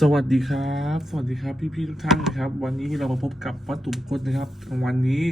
สวัสดีครับ สวัสดีครับพี่ๆทุกท่านนะครับ วันนี้เรามาพบกับวัตถุมงคลนะครับ วันนี้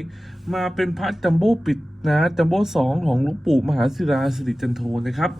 มาเป็นพระจัมโบ้ปิดนะจัมโบ้สองของหลวงปู่มหาศิราสิริจันโทนะครับ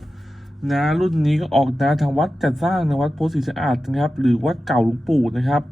นะรุ่นนี้ก็ออกนะทางวัดจัดสร้างนะวัดโพธิสะอาดนะครับ หรือวัดเก่าหลวงปู่นะครับ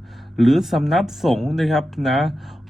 หรือสำนักสงฆ์นะครับนะ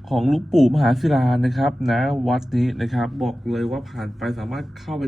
ของลวงปู่มหาศิลานะครับนะวัดนี้นะครับ บอกเลยว่าผ่านไปสามารถเข้าไป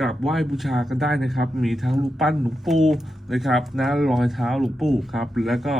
กราบไหว้บูชากันได้นะครับ มีทั้งรูปปั้นหลวงปู่นะครับนะรอยเท้าหลวงปู่ครับ แล้วก็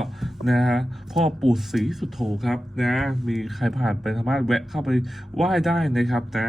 นะฮะพ่อปู่ศรีสุโธครับนะมีใครผ่านไปสามารถแวะเข้าไปไหว้ได้นะครับนะ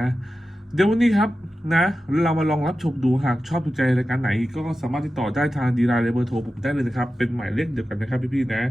เดี๋ยววันนี้ครับนะเรามาลองรับชมดูหากชอบถูกใจรายการไหน ก็สามารถติดต่อได้ทางดีไลน์แลเบอร์โทรผมได้เลยนะครับ เป็นหมายเลขเดียวกันนะครับพี่ๆนะ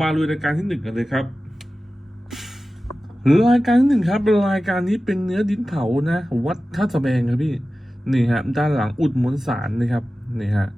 มาลุยรายการที่หนึ่งกันเลยครับ รายการที่หนึ่งครับรายการนี้เป็นเนื้อดินเผานะ วัดท่าสะแบงครับพี่นี่ฮะด้านหลังอุดมนสารนะครับนี่ฮะ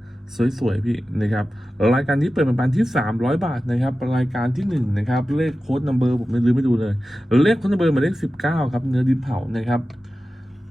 สวยๆพี่นะครับรายการนี้เปิดเป็นปันที่ 300 บาทนะครับรายการที่หนึ่งนะครับเลขโค้ดนัมเบอร์ผมไม่ลืมไม่ดูเลย เลขโค้ดนัมเบอร์หมายเลข19 ครับ เนื้อดินเผานะครับ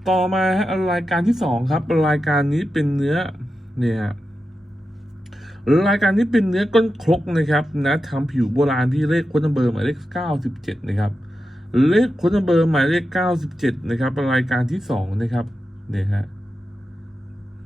ต่อมารายการที่สองครับ รายการนี้เป็นเนื้อเนี่ยรายการนี้เป็นเนื้อก้นครกนะครับนะทำผิวโบราณที่เลขโค้ดนัมเบอร์หมายเลข97นะครับ เลขค้นัมเบอร์หมายเลข97นะครับรายการที่สองนะครับเนี่ยฮะ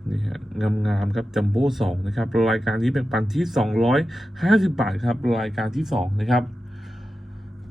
นี่ฮะงามๆครับจัมโบ้สองนะครับรายการนี้แบ่งปันที่250บาทครับรายการที่สองนะครับ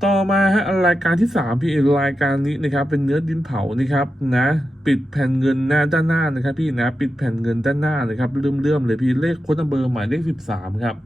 ต่อมาฮะรายการที่สามพี่รายการนี้นะครับ เป็นเนื้อดินเผานะครับนะ ปิดแผ่นเงินหน้าด้านหน้านะครับ พี่นะ ปิดแผ่นเงินด้านหน้านะครับเลื่อมเลื่อมๆเลยพี่เลขค้ดนัมเบอร์หมายเลขสิบสามครับ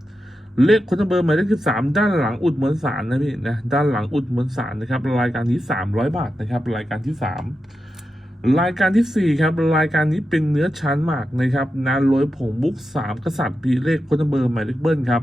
เลขคนัมเบอร์หมายเลขสิบสามด้านหลังอุดเหมวลสารนะพี่นะด้านหลังอุดเหมวลสารนะครับ รายการนี้สามร้อยบาทนะครับ รายการที่สามรายการที่สี่ครับรายการนี้เป็นเนื้อชั้นหมากนะครับนานโรยผงมุกสามกษัตริย์พี่เลขคนัมเบอร์หมายเลขเบิ้ลครับ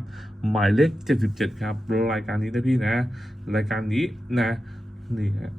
หมายเลขเจ็ดสิบเจ็ดครับ รายการนี้นะพี่นะ รายการนี้นะนี่ฮะ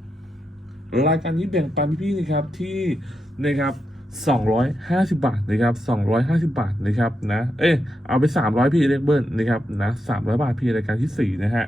รายการนี้แบ่งปันพี่นะครับที่นะครับ 250 บาทนะครับ 250 บาทนะครับนะ เอ๊ะเอาไป 300 พี่เล็กเบิ้ลนะครับนะ300 บาทพี่รายการที่ 4 นะฮะ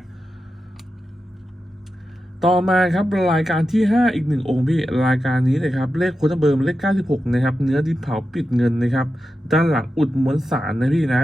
ต่อมาครับรายการที่ 5 อีกหนึ่งองค์พี่รายการนี้นะครับ เลขโค้ดเบอร์เลข 96 นะครับ เนื้อดินเผาปิดเงินนะครับ ด้านหลังอุดม้วนสารนะพี่นะ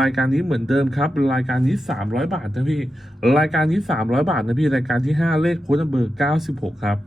รายการนี้เหมือนเดิมครับ รายการนี้ 300 บาทนะพี่ รายการนี้ 300 บาทนะพี่ รายการที่ 5 เลขโค้ดเบอร์96 ครับ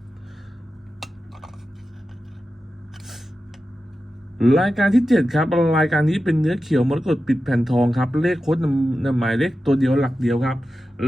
รายการที่ 7 ครับรายการนี้เป็นเนื้อเขียวมรกตปิดแผ่นทองครับ เลขโค้ดนำหมายเลขตัวเดียวหลักเดียวครับ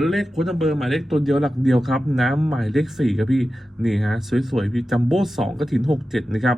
เลขโค้ดเบอร์หมายเลขตัวเดียวหลักเดียวครับ น้ำหมายเลขสีครับพี่นี่ฮะสวยๆพี่จัมโบ้สองกระถินหกเจ็ดนะครับ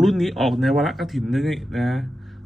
รุ่นนี้ออกในวาระกระถินนนี่นะ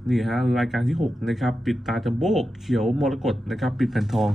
นี่ฮะรายการที่ 6 นะครับ ปิดตาจัมโบ้เขียวมรกตนะครับ ปิดแผ่นทอง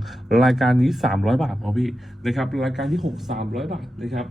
รายการนี้ 300 บาทครับพี่นะครับ รายการที่ 6 300 บาทนะครับ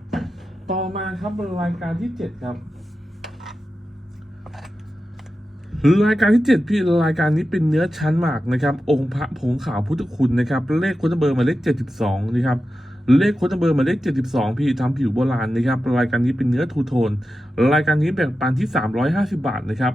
ต่อมาครับรายการที่ 7 ครับ รายการที่ 7 พี่รายการนี้เป็นเนื้อชั้นหมากนะครับ องค์พระผงขาวพุทธคุณนะครับ เลขค้ดเบอร์มาเลข 72นะครับเลขค้ดเบอร์มาเลข 72 พี่ทำผิวโบราณนะครับ รายการนี้เป็นเนื้อทูโทน รายการนี้แบ่งปันที่ 350 บาทนะครับ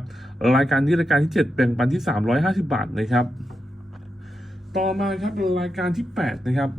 รายการนี้รายการที่ 7 แบ่งปันที่ 350 บาทนะครับ ต่อมาครับรายการที่ 8 นะครับ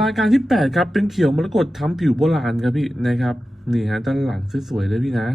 รายการที่ 8 ครับ เป็นเขียวมรกตทำผิวโบราณครับพี่นะครับ นี่ฮะด้านหลังสวยๆเลยพี่นะ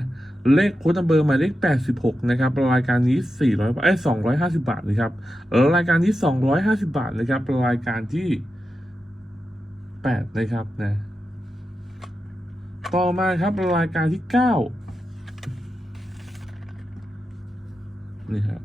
เลขโค้ดนัมเบอร์หมายเลข 86 นะครับ รายการนี้ 400บาทเอ้ย250 บาทนะครับ รายการนี้ 250 บาทนะครับ รายการที่ 8 นะครับนะ ต่อมาครับรายการที่ 9 นี่ฮะ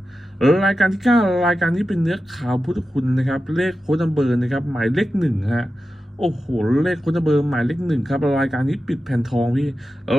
รายการที่ 9 รายการนี้เป็นเนื้อขาวพุทธคุณนะครับ เลขโค้ดนัมเบอร์นะครับ หมายเลขหนึ่งฮะ โอ้โห เลขค้ดนัมเบอร์หมายเลขหนึ่งครับรายการนี้ปิดแผ่นทองพี่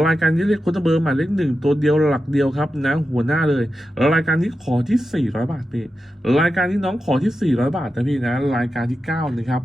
รายการนี้เลขค้ดนัมเบอร์หมายเลขหนึ่งตัวเดียวหลักเดียวครับนะหัวหน้าเลย รายการนี้ขอที่ 400 บาทพี่รายการนี้น้องขอที่ 400 บาทนะพี่นะรายการที่9นะครับ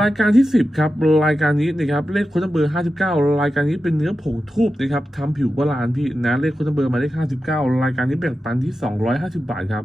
รายการที่ 10ครับรายการนี้นะครับเลขค้ดเบอร์ 59 รายการนี้เป็นเนื้อผงทูบนะครับทำผิวโบราณพี่นะเลขค้ดเบอร์หมายเลข59 รายการนี้แบ่งปันที่ 250 บาทครับ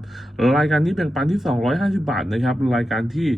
รายการนี้แบ่งปันที่ 250 บาทนะครับรายการที่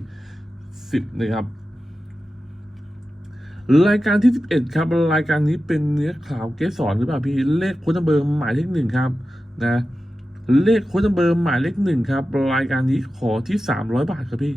10นะครับ รายการที่ 11 ครับ รายการนี้เป็นเนื้อขาวเกสอนหรือเปล่าพี่เลขโค้ดเบอร์หมายเลขหนึ่งครับนะเลขโค้ดเบอร์หมายเลขหนึ่งครับ รายการนี้ขอที่ 300 บาทครับพี่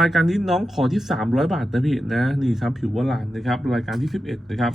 รายการนี้น้องขอที่ 300 บาทนะพี่นะนี่ทำผิวโบรานนะครับ รายการที่ 11 นะครับ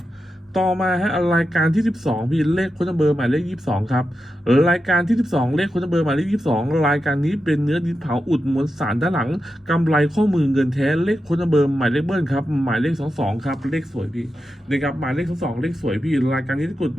ต่อมาฮะรายการที่ 12พี่เลขค้ดเบอร์หมายเลข 22 ครับ รายการที่ 12 เลขค้ดเบอร์หมายเลข 22 รายการนี้เป็นเนื้อดินเผาอุดมวลสารด้านหลังกำไรข้อมือเงินแท้เลขค้ดเบอร์หมายเลขเบิ้ลครับหมายเลข 22 ครับเลขสวยพี่นะครับหมายเลข 22 เลขสวยพี่ รายการนี้ที่กด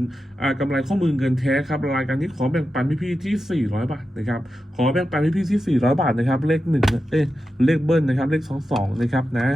อ่ากำไรข้อมือเงินแท้ครับรายการนี้ขอแบ่งปันพี่ๆที่ 400 บาทนะครับขอแบ่งปันพี่ๆที่ 400 บาทนะครับเลขหนึ่งเอ้ยเลขเบิ้ลนะครับเลข 22 นะครับนะ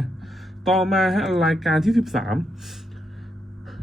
ต่อมาฮะรายการที่ 13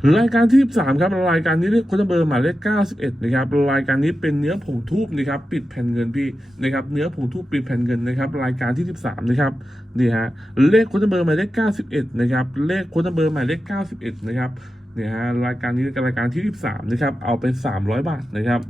รายการที่ 13 ครับรายการนี้เรียกโค้ดเบอร์หมายเลข 91 นะครับรายการนี้เป็นเนื้อผงทูบนะครับปิดแผ่นเงินพี่นะครับเนื้อผงทูบปิดแผ่นเงินนะครับรายการที่ 13 นะครับนี่ฮะเลขโค้ดเบอร์หมายเลข 91 นะครับเลขโค้ดเบอร์หมายเลข 91 นะครับเนี่ยฮะรายการนี้รายการที่ 13 นะครับเอาไป 300 บาทนะครับ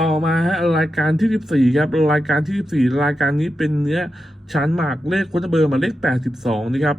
ต่อมาฮะรายการที่ 14 ครับรายการที่ 14 รายการนี้เป็นเนื้อชั้นหมากเลขโค้ดเบอร์หมายเลข 82 นะครับ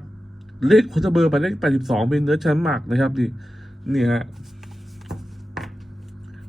เลขโค้ดเบอร์ไปเลข82เป็นเนื้อชั้นหมากนะครับดินี่ฮะ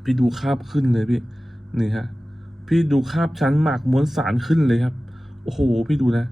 พี่ดูคาบขึ้นเลยพี่นี่ฮะพี่ดูคาบชั้นหมากม้วนสารขึ้นเลยครับ โอ้โห พี่ดูนะ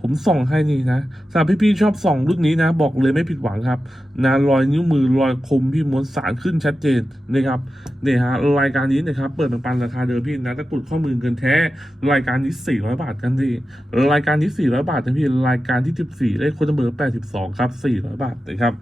ผมส่องให้นี่นะสำหรับพี่ๆชอบส่องรุ่นนี้นะ บอกเลยไม่ผิดหวังครับนะรอยนิ้วมือรอยคมพี่ม้วนสารขึ้นชัดเจนนะครับเนี่ยฮะรายการนี้นะครับเปิดเป็นปันราคาเดิมพี่นะตะกุดข้อมือเกินแท้ รายการนี้ 400 บาทกันพี่รายการนี้ 400 บาทนะพี่รายการที่ 14เลขค้ดเบอร์82 ครับ 400 บาทนะครับ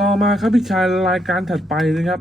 ต่อมาครับพี่ชายรายการถัดไปนะครับ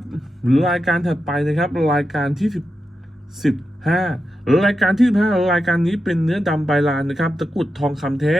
รายการถัดไปนะครับ รายการที่10 5รายการที่5รายการนี้เป็นเนื้อดำใบลานนะครับตะกุดทองคำแท้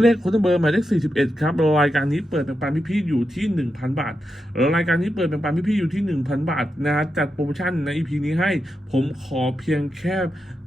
เลขค้ดเบอร์หมายเลข41 ครับ รายการนี้เปิดเป็นปันพี่ๆอยู่ที่ 1,000 บาท รายการนี้เปิดเป็นปันพี่ๆอยู่ที่ 1,000 บาทนะจัดโปรโมชั่นใน EP นี้ให้ ผมขอเพียงแค่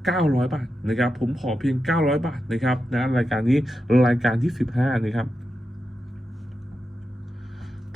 900 บาทนะครับผมขอเพียง 900 บาทนะครับนะรายการนี้รายการที่ 15 นะครับ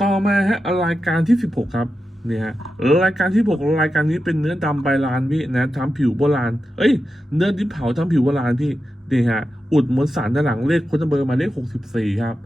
ต่อมาฮะรายการที่ 16 ครับ นี่ยฮะรายการที่6รายการนี้เป็นเนื้อดำใบลานพี่นะทำผิวโบราณ เอ้ย เนื้อดินเผาทำผิวโบราณพี่นี่ฮะอุดมวลสารด้านหลังเลขโค้ดเบอร์มาเลข 64 ครับ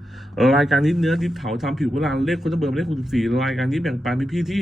รายการนี้เนื้อดินเผาทำผิวโบราณเลขโค้ดเบอร์มาเลข 64 รายการนี้แบ่งปันพี่ๆที่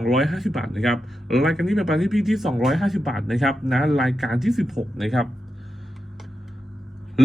250 บาทนะครับรายการนี้แบ่งปันพี่ๆที่ 250 บาทนะครับนะรายการที่ 16 นะครับ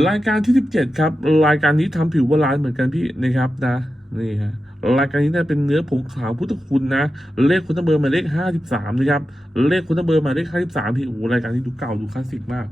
รายการที่ 17 ครับ รายการนี้ทำผิวโบราณเหมือนกันพี่นะครับนะนี่ฮะ รายการนี้เนี่ยเป็นเนื้อผงขาวพุทธคุณนะ เลขคุณตเบอร์มาเลข 53 นะครับ เลขคุณตเบอร์มาเลข 53 พี่โอ้รายการนี้ดูเก่าดูคลาสสิกมาก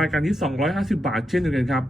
รายการนี้ 250 บาทเช่นเดียวกันครับ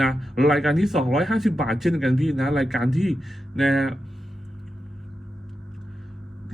นะรายการที่ 250 บาทเช่นเดียวกันพี่นะ รายการที่นะ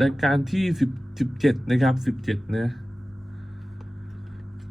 รายการที่10 17นะครับ 17นะ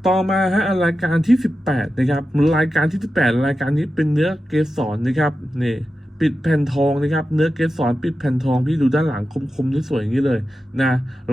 ต่อมาฮะรายการที่ 18 นะครับ รายการที่ 18 รายการนี้เป็นเนื้อเกสรนะครับนี่ ปิดแผ่นทองนะครับ เนื้อเกสรปิดแผ่นทองพี่ดูด้านหลังคมๆสวยๆอย่างนี้เลยนะ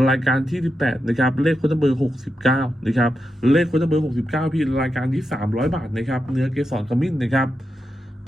รายการที่ 18 นะครับ เลขโค้ดเบอร์69 นะครับ เลขโค้ดเบอร์ 69 พี่รายการที่ 300 บาทนะครับ เนื้อเกสรขมิ้นนะครับ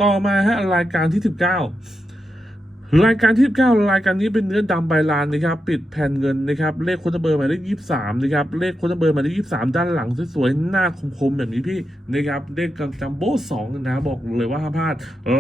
ต่อมาฮะรายการที่ 19 รายการที่9รายการนี้เป็นเนื้อดำใบลานนะครับปิดแผ่นเงินนะครับเลขโค้ดเบอร์หมายเลข23นะครับเลขโค้ดเบอร์หมายเลข23ด้านหลังสวยๆหน้าคมๆแบบนี้พี่นะครับเลขจัมโบ้สองนะบอกเลยว่าห้ามพลาด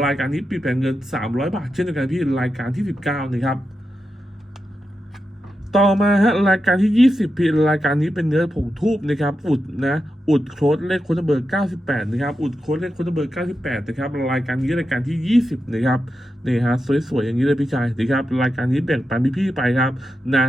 รายการนี้ปิดแผ่นเงิน 300 บาทเช่นเดียวกันพี่รายการที่ 19นะครับ ต่อมาฮะรายการที่ 20พี่รายการนี้เป็นเนื้อผงทูบนะครับ อุดนะอุดโค้ดเลขโค้ดเบอร์98นะครับอุดโค้ดเลขโค้ดเบอร์98นะครับรายการนี้รายการที่ 20นะครับนี่ฮะสวยๆอย่างนี้เลยพี่ชายนะครับรายการนี้แบ่งปันพี่ๆไปครับนะ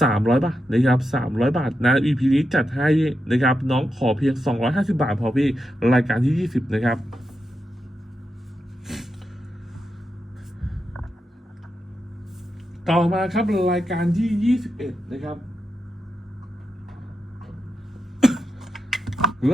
300 บาทนะครับ300 บาทนะ EP นี้จัดให้นะครับน้องขอเพียง 250 บาทพอพี่รายการที่ 20 นะครับ ต่อมาครับรายการที่ 21 นะครับ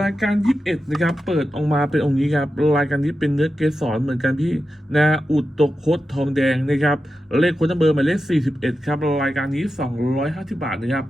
รายการ 21 นะครับ เปิดออกมาเป็นองค์นี้ครับ รายการนี้เป็นเนื้อเกสรเหมือนกันพี่นะอุดตกโคดทองแดงนะครับ เลขโค้ดเบอร์หมายเลข 41 ครับ รายการนี้ 250 บาทนะครับ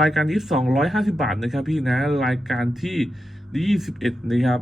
รายการนี้ 250 บาทนะครับพี่นะ รายการที่ 21 นะครับ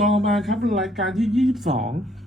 ต่อมาครับรายการที่ 22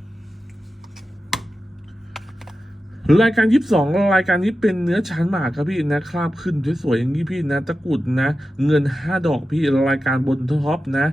รายการ22รายการนี้เป็นเนื้อชั้นหมากครับพี่นะคราบขึ้นสวยๆอย่างนี้พี่นะ ตะกุดนะ เงิน5ดอกพี่รายการบนท็อปนะ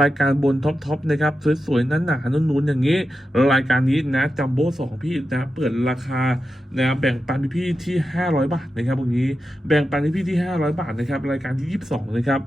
รายการบนท็อปท็อปนะครับสวยๆนั้นหนาๆนุ่นๆอย่างนี้ รายการนี้นะจัมโบ้สองพี่นะเปิดราคานะแบ่งปันพี่ที่500บาทนะครับตรงนี้แบ่งปันพี่ที่500บาทนะครับรายการที่22นะครับ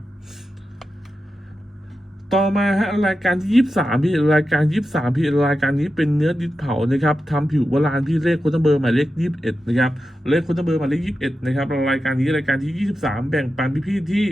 ต่อมาฮะรายการที่ยี่สามพี่รายการยี่สามพี่รายการนี้เป็นเนื้อดินเผานะครับทำผิวโบราณพี่เลขโค้ดเบอร์หมายเลขยี่สิบเอ็ดนะครับเลขโค้ดเบอร์หมายเลขยี่สิบเอ็ดนะครับรายการนี้รายการที่ยี่สิบสามแบ่งปันพี่พี่ที่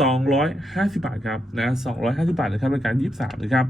สองร้อยห้าสิบาทครับนะสองร้อยห้าสิบาทนะครับรายการยี่สามนะครับ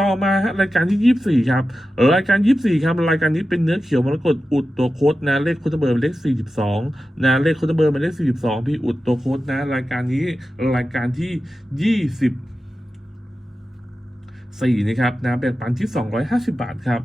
ต่อมาฮะรายการที่ยี่สี่ครับรายการยี่สี่ครับรายการนี้เป็นเนื้อเขียวมรกตอุดตัวโค้ดนะเลขโค้ดเบอร์หมายเลขสี่สิบสองนะเลขโค้ดเบอร์หมายเลขสี่สิบสองพี่อุดตัวโค้ดนะรายการนี้รายการที่ยี่สิบ สี่นะครับนะแบ่งปันที่ 250 บาทครับ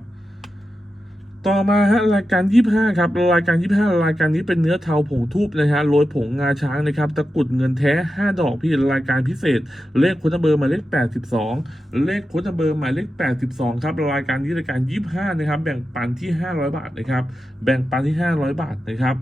ต่อมาฮะรายการ 25 ครับ รายการ 25 รายการนี้เป็นเนื้อเทาผงทูบนะฮะโรยผงงาช้างนะครับตะกรุดเงินแท้ 5 ดอกพี่รายการพิเศษ เลขค้ดเบอร์หมายเลข 82 เลขค้ดเบอร์หมายเลข 82 ครับ รายการนี้รายการ 25 นะครับ แบ่งปันที่ 500 บาทนะครับ แบ่งปันที่ 500 บาทนะครับ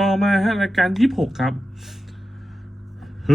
ต่อมาฮะรายการ 26 ครับ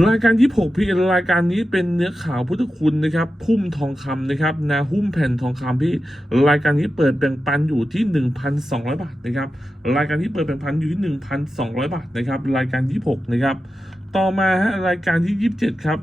รายการ26พี่รายการนี้เป็นเนื้อขาวพุทธคุณนะครับ พุ่มทองคำนะครับ นาหุ้มแผ่นทองคำพี่ รายการนี้เปิดแบ่งปันอยู่ที่ 1,200 บาทนะครับ รายการนี้เปิดแบ่งปันอยู่ที่ 1,200 บาทนะครับ รายการ26นะครับ ต่อมาฮะรายการที่ 27 ครับ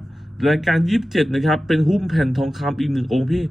รายการ 27 นะครับ เป็นหุ้มแผ่นทองคำอีกหนึ่งองค์พี่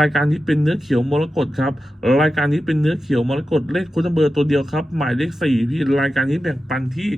รายการนี้เป็นเนื้อเขียวมรกตครับ รายการนี้เป็นเนื้อเขียวมรกตเลขค้ดเบอร์ตัวเดียวครับ หมายเลขสี่พี่ รายการนี้แบ่งปันที่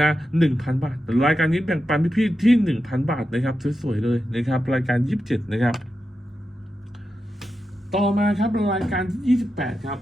นะหนึ่งพันบาท รายการนี้แบ่งปันพี่ๆที่หนึ่งพันบาทนะครับ สวยๆเลยนะครับ รายการ27นะครับ ต่อมาครับรายการที่28ครับ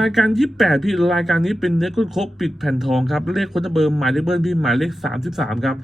รายการ 28 พี่รายการนี้เป็นเนื้อก้นครกปิดแผ่นทองครับเลขค้ดเบอร์หมายเลขเบิ้ลพี่หมายเลข 33 ครับ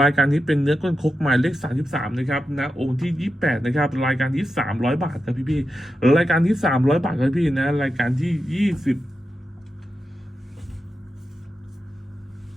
รายการนี้เป็นเนื้อก้นครกหมายเลข 33 นะครับนะองค์ที่ 28 นะครับรายการที่300 บาทครับพี่พี่รายการที่300 บาทครับพี่นะรายการที่ 20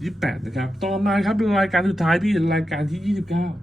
28 นะครับ ต่อมาครับรายการสุดท้ายพี่รายการที่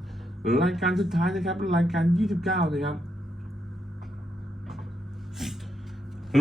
29 รายการสุดท้ายนะครับรายการ 29 นะครับ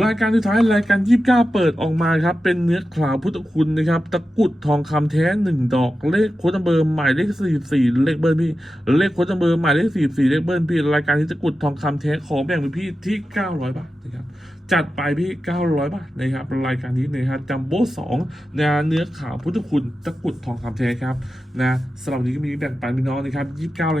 รายการสุดท้ายรายการ29เปิดออกมาครับเป็นเนื้อข่าวพุทธคุณนะครับตะกุดทองคำแท้หนึ่งดอกเลขโค้ดเบอร์หมายเลข44เลขเบอร์พี่เลขโค้ดเบอร์หมายเลข44เลขเบอร์พี่รายการนี้ตะกุดทองคำแท้ขอแบ่งเป็นพี่ที่900บาทนะครับจัดไปพี่900บาทนะครับรายการนี้นะครับจัมโบ้สองนะเนื้อข่าวพุทธคุณตะกุดทองคำแท้ครับนะสำหรับวันนี้ก็มีแบ่งปันพี่น้องนะครับ29ร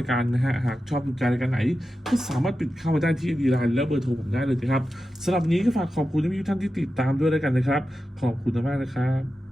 ายการนะฮะหากชอบดูใจรายการไหน ก็สามารถปิดเข้ามาได้ที่ดีไลน์และเบอร์โทรผมได้เลยนะครับสำหรับนี้ก็ฝากขอบคุณทุกท่านที่ติดตามด้วยแล้วกันนะครับ ขอบคุณมากนะครับ